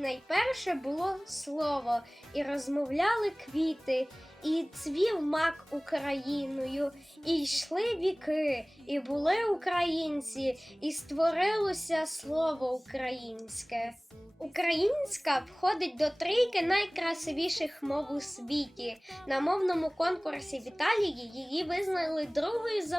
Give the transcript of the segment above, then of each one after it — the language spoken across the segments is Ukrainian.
найперше було слово, і розмовляли квіти, і цвів мак Україною, і йшли віки, і були українці, і створилося слово українське. Українська входить до трійки найкрасивіших мов у світі. На мовному конкурсі в Італії її визнали другою за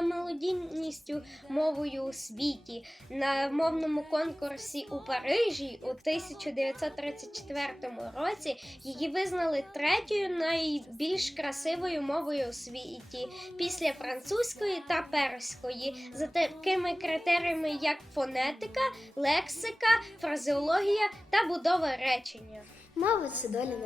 мелодійністю мовою у світі. На мовному конкурсі у Парижі у 1934 році її визнали третьою найбільш красивою мовою у світі після французької та перської, за такими критеріями, як фонетика, лексика, фразеологія та будова речення. Мова це доля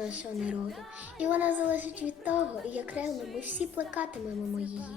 нашого народу, і вона залежить від того, як ревно ми всі плекатимемо її.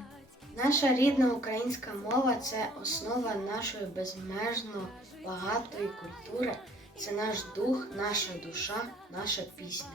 Наша рідна українська мова це основа нашої безмежно багатої культури. Це наш дух, наша душа, наша пісня.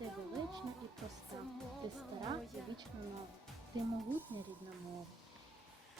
Ти велична і проста, ти стара і вічна нова, ти могутня рідна мова.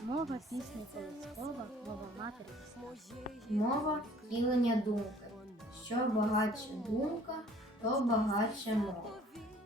Мова пісні колискова, мова матері. Мова втілення думки. Що багатша думка, то багатша мова.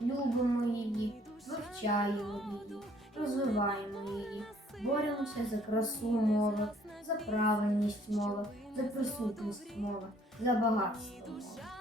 Любимо її, вивчаємо її, розвиваємо її, боремося за красу мови, за правильність мови, за присутність мови, за багатство мови.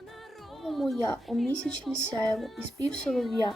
Мова моя, у місячне сяєво і спів солов'я,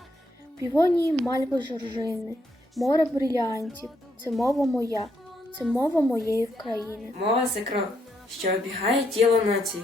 півонії мальви жоржини, море брилянтів. Це мова моя, це мова моєї країни. Мова це кров, що обігає тіло нації.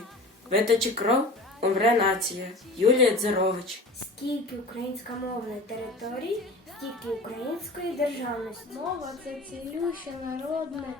Виточи кров, умре нація. Юлія Дзерович. Скільки українськомовної території, стільки української державності. Мова це цілюще народне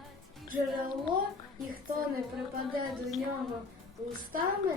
джерело, і хто не припаде до нього устами,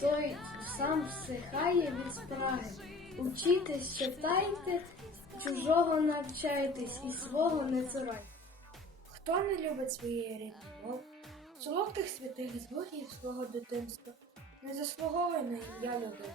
той сам всихає від спраги. Учітесь, читайте, чужого навчайтесь і свого не цурайте. Хто не любить своєї рідної мови, солодких святих звуків свого дитинства, не заслуговує на ім'я людини.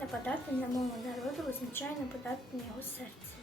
Нападати на мову народу означає нападати на його серце.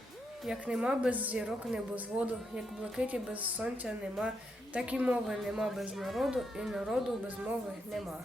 Як нема без зірок небозводу, як блакиті без сонця нема, так і мови нема без народу, і народу без мови нема.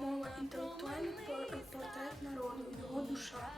Мова інтелектуальний портрет народу, його душа.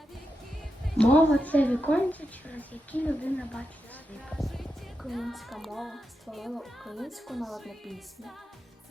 Мова це віконце, через які людина бачить світ. Українська мова створила українську народну пісню.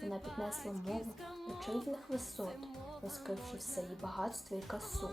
Вона піднесла мову до чудних висот, розкривши все її багатство і красу.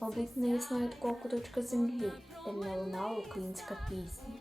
Мабуть, не існує такого куточка землі, де не лунала українська пісня.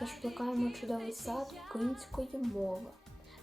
Тож плекаємо чудовий сад української мови,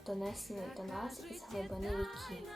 донесеної до нас із глибини віків.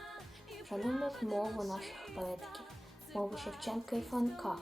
Шануємо мову наших предків, мову Шевченка і Франка.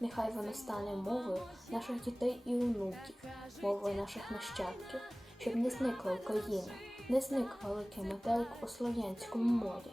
Нехай вона стане мовою наших дітей і онуків, мовою наших нащадків, щоб не зникла Україна, не зник великий метелик у Слов'янському морі.